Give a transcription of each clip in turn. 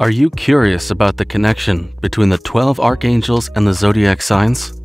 Are you curious about the connection between the 12 archangels and the zodiac signs?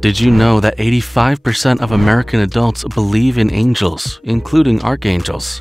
Did you know that 85% of American adults believe in angels, including archangels?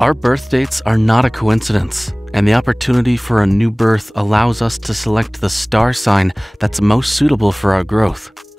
Our birth dates are not a coincidence, and the opportunity for a new birth allows us to select the star sign that's most suitable for our growth.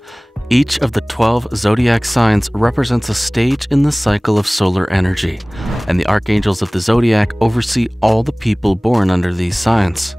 Each of the 12 zodiac signs represents a stage in the cycle of solar energy, and the archangels of the zodiac oversee all the people born under these signs.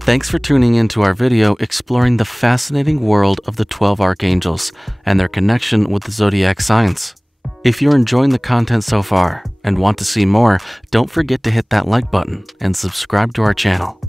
Thanks for tuning in to our video exploring the fascinating world of the 12 archangels and their connection with the zodiac signs. If you're enjoying the content so far and want to see more, don't forget to hit that like button and subscribe to our channel.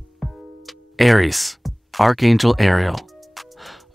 Aries, Archangel Ariel.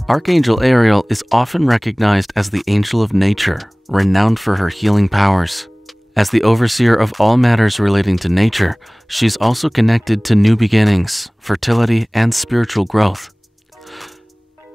Archangel Ariel is often recognized as the angel of nature, renowned for her healing powers. As the overseer of all matters relating to nature, she's also connected to new beginnings, fertility, and spiritual growth.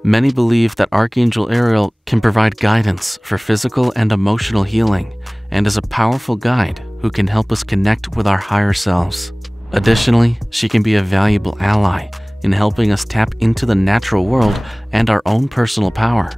Many believe that Archangel Ariel can provide guidance for physical and emotional healing and is a powerful guide who can help us connect with our higher selves. Additionally, she can be a valuable ally in helping us tap into the natural world and our own personal power.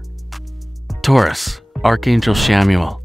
Taurus, Archangel Chamuel.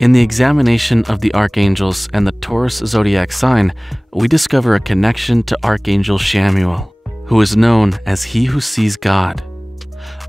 In the examination of the archangels and the Taurus zodiac sign, we discover a connection to Archangel Chamuel, who is known as He Who Sees God.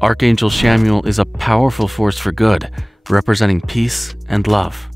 Archangel Chamuel is a powerful force for good, representing peace and love.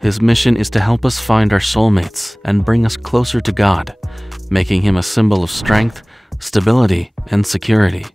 His mission is to help us find our soulmates and bring us closer to God, making him a symbol of strength, stability, and security.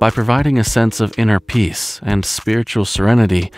By providing a sense of inner peace and spiritual serenity,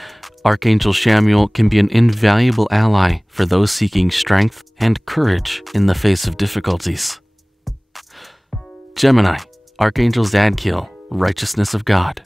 Archangel Chamuel can be an invaluable ally for those seeking strength and courage in the face of difficulties. Gemini, Archangel Zadkiel, Righteousness of God.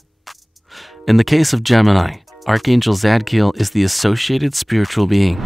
In the case of Gemini, Archangel Zadkiel is the associated spiritual being.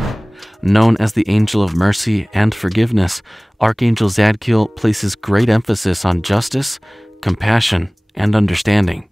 Known as the angel of mercy and forgiveness, Archangel Zadkiel places great emphasis on justice, compassion, and understanding.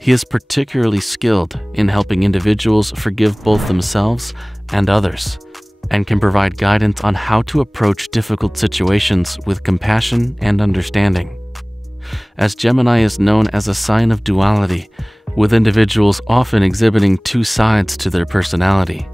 He is particularly skilled in helping individuals forgive both themselves and others, and can provide guidance on how to approach difficult situations with compassion and understanding. As Gemini is known as a sign of duality, with individuals often exhibiting two sides to their personality.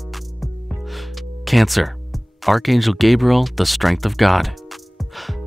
Cancer, Archangel Gabriel, the strength of God.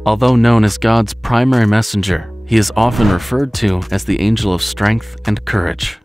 Although known as God's primary messenger, he is often referred to as the angel of strength and courage.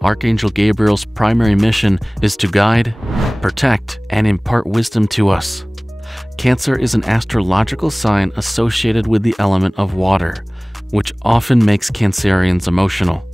Archangel Gabriel's primary mission is to guide, protect, and impart wisdom to us. Cancer is an astrological sign associated with the element of water, which often makes Cancerians emotional.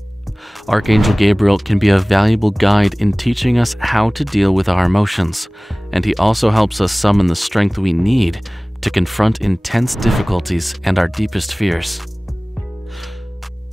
Archangel Gabriel can be a valuable guide in teaching us how to deal with our emotions, and he also helps us summon the strength we need to confront intense difficulties and our deepest fears.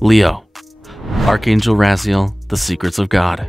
Leo, Archangel Raziel, The Secrets of God.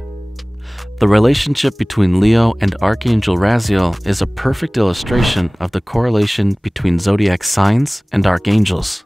The relationship between Leo and Archangel Raziel is a perfect illustration of the correlation between zodiac signs and archangels.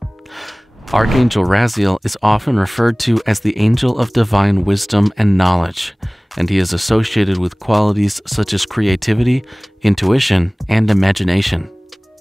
Archangel Raziel is often referred to as the angel of divine wisdom and knowledge, and he is associated with qualities such as creativity, intuition, and imagination.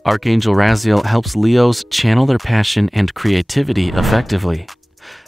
Archangel Raziel helps Leos channel their passion and creativity effectively.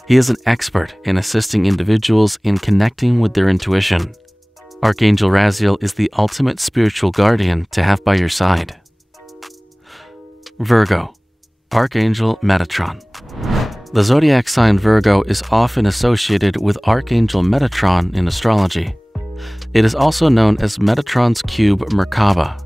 He is an expert in assisting individuals in connecting with their intuition. Archangel Raziel is the ultimate spiritual guardian to have by your side. Virgo, Archangel Metatron. The zodiac sign Virgo is often associated with Archangel Metatron in astrology. It is also known as Metatron's cube Merkaba.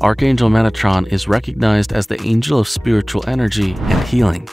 Archangel Metatron is recognized as the angel of spiritual energy and healing,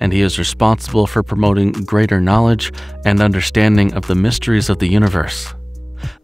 and he is responsible for promoting greater knowledge and understanding of the mysteries of the universe.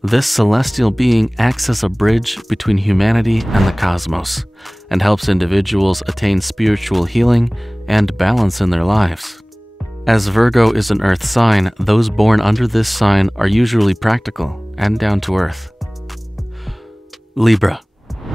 This celestial being acts as a bridge between humanity and the cosmos and helps individuals attain spiritual healing and balance in their lives. As Virgo is an earth sign, those born under this sign are usually practical and down to earth. Libra,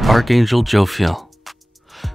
Archangel Jophiel.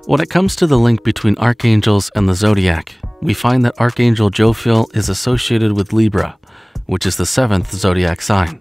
When it comes to the link between archangels and the zodiac, we find that Archangel Jophiel is associated with Libra, which is the seventh zodiac sign.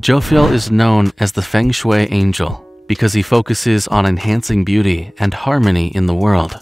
Jophiel is known as the Feng Shui angel, because he focuses on enhancing beauty and harmony in the world.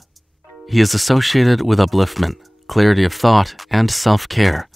He is associated with upliftment, clarity of thought, and self care,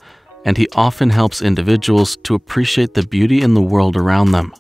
and he often helps individuals to appreciate the beauty in the world around them.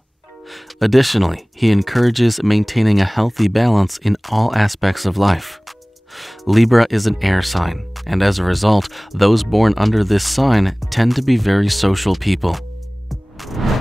Additionally, he encourages maintaining a healthy balance in all aspects of life. Libra is an air sign, and as a result, those born under this sign tend to be very social people.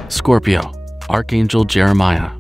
Scorpio, Archangel Jeremiel.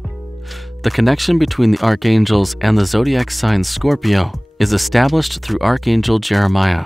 The connection between the archangels and the zodiac sign Scorpio is established through Archangel Jeremiel,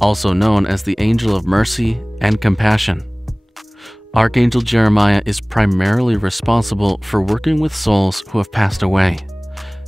also known as the Angel of Mercy and Compassion. Archangel Jeremiel is primarily responsible for working with souls who have passed away,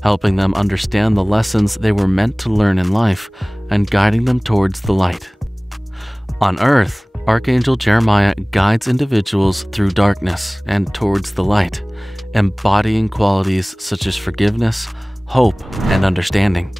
helping them understand the lessons they were meant to learn in life and guiding them towards the light. On earth, Archangel Jeremiel guides individuals through darkness and towards the light, embodying qualities such as forgiveness, hope, and understanding.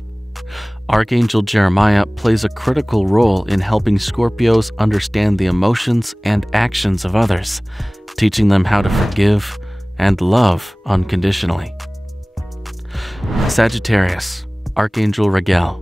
Archangel Jeremiel plays a critical role in helping Scorpios understand the emotions and actions of others, teaching them how to forgive and love unconditionally. Sagittarius, Archangel Raguel.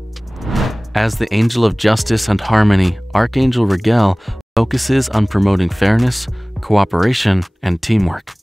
As the angel of justice and harmony, Archangel Raguel focuses on promoting fairness, cooperation, and teamwork.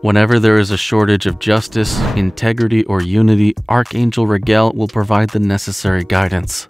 Whenever there is a shortage of justice, integrity, or unity, Archangel Raguel will provide the necessary guidance.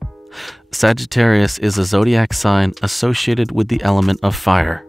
Sagittarius is a zodiac sign associated with the element of fire,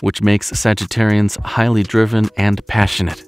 which makes Sagittarians highly driven and passionate.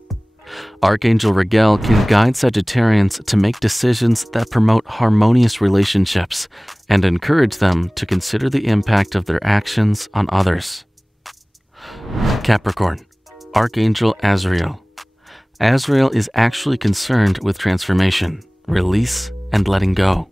Archangel Raguel can guide Sagittarians to make decisions that promote harmonious relationships and encourage them to consider the impact of their actions on others. Capricorn Archangel Azrael. Azrael is actually concerned with transformation, release, and letting go.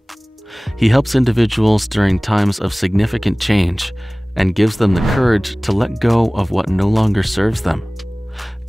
He helps individuals during times of significant change and gives them the courage to let go of what no longer serves them.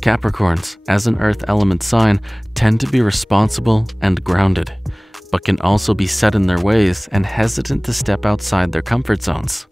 Capricorns, as an earth element sign, tend to be responsible and grounded, but can also be set in their ways and hesitant to step outside their comfort zones.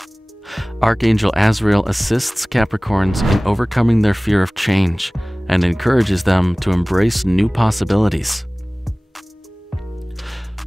Archangel Azrael assists Capricorns in overcoming their fear of change and encourages them to embrace new possibilities.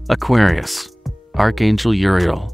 Aquarius, Archangel Uriel.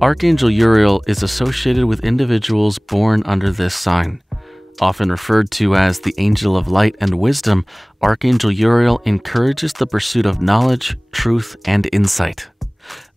Archangel Uriel is associated with individuals born under this sign. Often referred to as the angel of light and wisdom, Archangel Uriel encourages the pursuit of knowledge, truth, and insight.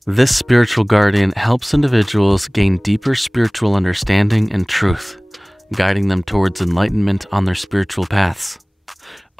This spiritual guardian helps individuals gain deeper spiritual understanding and truth, guiding them towards enlightenment on their spiritual paths.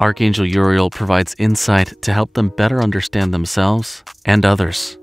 Archangel Uriel provides insight to help them better understand themselves and others.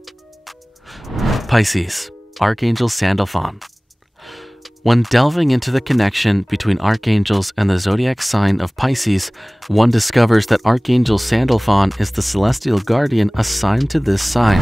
Pisces, Archangel Sandalphon. When delving into the connection between archangels and the zodiac sign of Pisces, one discovers that Archangel Sandalphon is the celestial guardian assigned to this sign.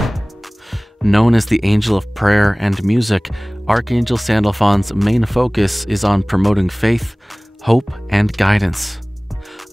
Known as the angel of prayer and music, Archangel Sandalphon's main focus is on promoting faith, hope, and guidance.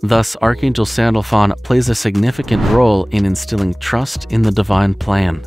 Thus, Archangel Sandalphon plays a significant role in instilling trust in the divine plan,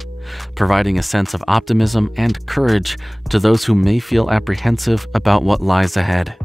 providing a sense of optimism and courage to those who may feel apprehensive about what lies ahead.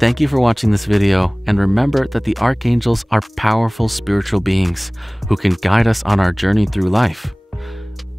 Thank you for watching this video, and remember that the archangels are powerful spiritual beings who can guide us on our journey through life.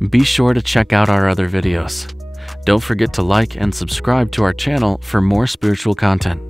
Be sure to check out our other videos. Don't forget to like and subscribe to our channel for more spiritual content.